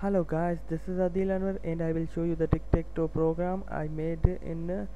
Hello guys, this is Adeel Anwar and I will show you the tic-tac-toe program I made in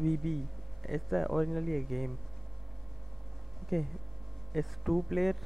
VB. It's uh, originally a game. Okay, it's two player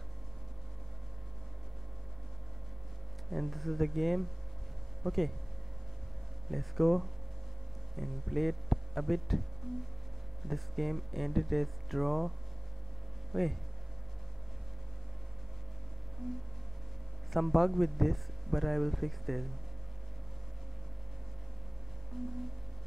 and this is the game. Okay, let's go and play it a bit. This game ended as draw. Wait. some bug with this but I will fix this.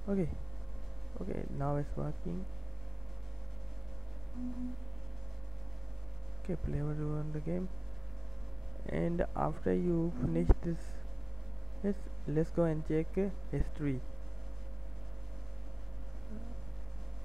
Okay. Okay now it's working. Okay play on the game. And after you finish this yes let's go and check history.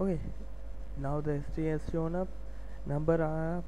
Okay now the history has shown up. Number of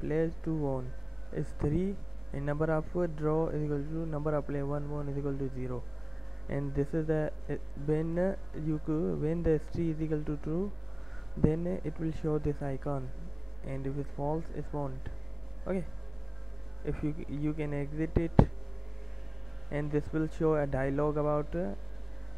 players to own is 3 and number of draw is equal to number of play 1 1 is equal to 0 and this is the uh, when uh, you when the string is equal to true then uh, it will show this icon. And if it's false it won't. Okay. If you you can exit it and this will show a dialog about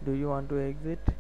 do you want to exit?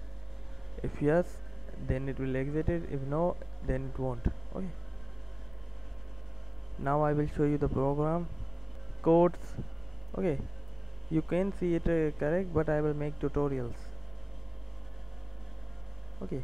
If yes then it will exit it. If no then it won't. Okay. Now I will show you the program codes. Okay you can see it uh, correct but I will make tutorials. Okay.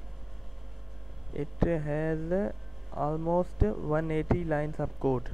It uh, has uh, almost 180 lines of code.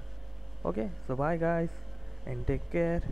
Okay so bye guys and take care